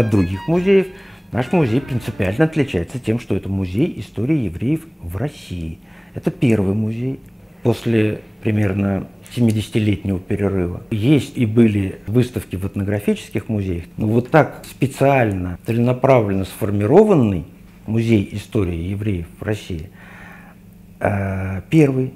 от других музеев, наш музей принципиально отличается тем, что это музей истории евреев в России. Это первый музей после примерно 70-летнего перерыва. Есть и были выставки в этнографических музеях, но вот так специально, целенаправленно сформированный музей истории евреев в России э, первый.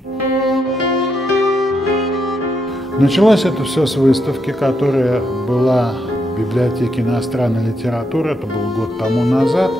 Началось это все с выставки, которая была библиотеке иностранной литературы, это был год тому назад.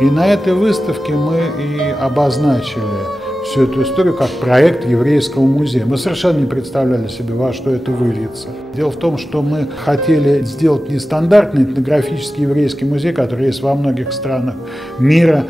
И на этой выставке мы и обозначили всю эту историю как проект еврейского музея. Мы совершенно не представляли себе, во что это выльется. Дело в том, что мы хотели сделать нестандартный этнографический еврейский музей, который есть во многих странах мира.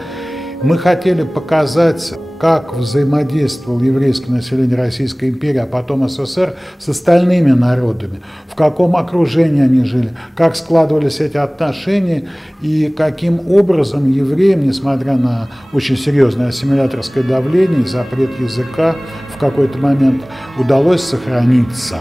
Мы хотели показать как взаимодействовал еврейское население Российской империи, а потом СССР с остальными народами, в каком окружении они жили, как складывались эти отношения и каким образом евреям, несмотря на очень серьезное ассимиляторское давление, запрет языка, в какой-то момент удалось сохраниться.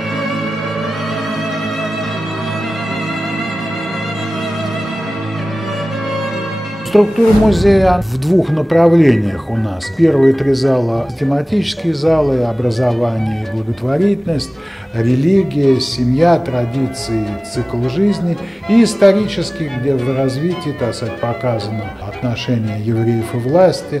Структура музея в двух направлениях у нас. Первые три зала – тематические залы, образование и благотворительность, религия, семья, традиции, цикл жизни. И исторический, где в развитии, так сказать, показано отношение евреев и власти,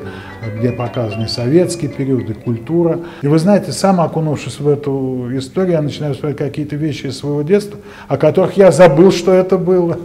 где показаны советский период и культура. И вы знаете, сам окунувшись в эту историю, я начинаю вспоминать какие-то вещи из своего детства, о которых я забыл, что это было.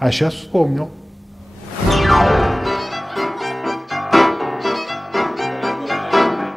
А сейчас вспомнил.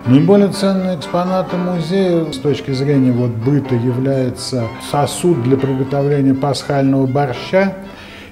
Наиболее ценные экспонаты музея с точки зрения вот быта является сосуд для приготовления пасхального борща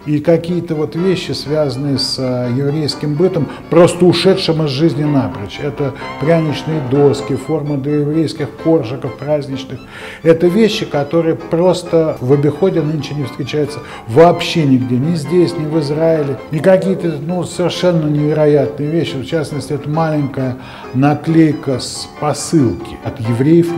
и какие-то вот вещи, связанные с э, еврейским бытом, просто ушедшим из жизни напрочь. Это пряничные доски, формы для еврейских коржиков праздничных. Это вещи, которые просто в обиходе нынче не встречаются вообще нигде, ни здесь, ни в Израиле. И какие-то ну, совершенно невероятные вещи. В частности, это маленькая наклейка с посылки от евреев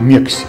Мексики.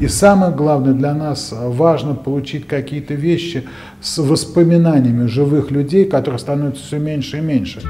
И самое главное для нас важно получить какие-то вещи с воспоминаниями живых людей, которых становится все меньше и меньше.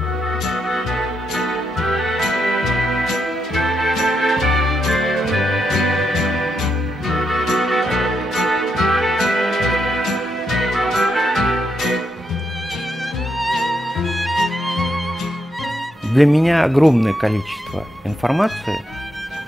Для меня огромное количество информации,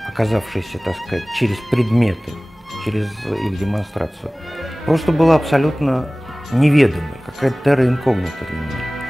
оказавшейся, так сказать, через предметы, через их демонстрацию, просто было абсолютно неведомой, какая-то терра инкогнита для меня.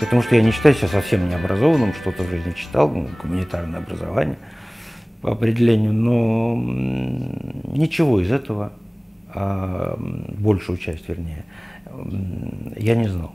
Потому что я не считаю себя совсем необразованным, что-то в жизни читал, ну, гуманитарное образование по определению, но ничего из этого, а, большую часть вернее, я не знал.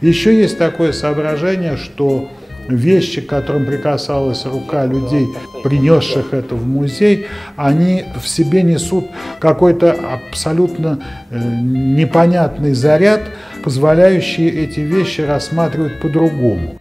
Еще есть такое соображение, что вещи, к которым прикасалась рука людей, принесших это в музей, они в себе несут какой-то абсолютно э, непонятный заряд, позволяющий эти вещи рассматривать по-другому.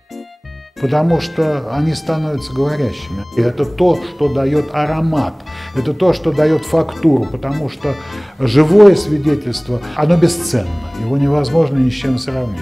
Потому что они становятся говорящими. И это то, что дает аромат, это то, что дает фактуру, потому что живое свидетельство, оно бесценно, его невозможно ни с чем сравнить.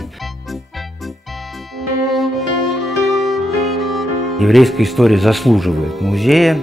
Еврейская история заслуживает музея,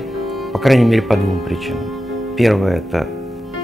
по крайней мере, по двум причинам. Первое – это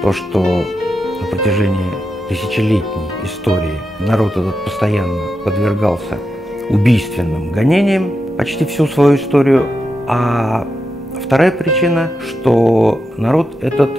то, что на протяжении тысячелетней истории народ этот постоянно подвергался убийственным гонениям почти всю свою историю. А вторая причина, что народ этот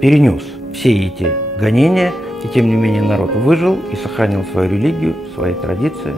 перенес все эти гонения, и тем не менее народ выжил и сохранил свою религию, свои традиции,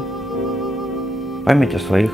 память о своих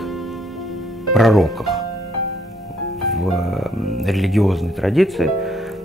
пророках в э, религиозной традиции.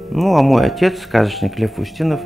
Ну, а мой отец, сказочник Лев Устинов,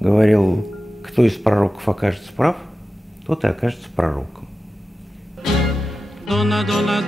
говорил, кто из пророков окажется прав, тот и окажется пророком. Donna, donna,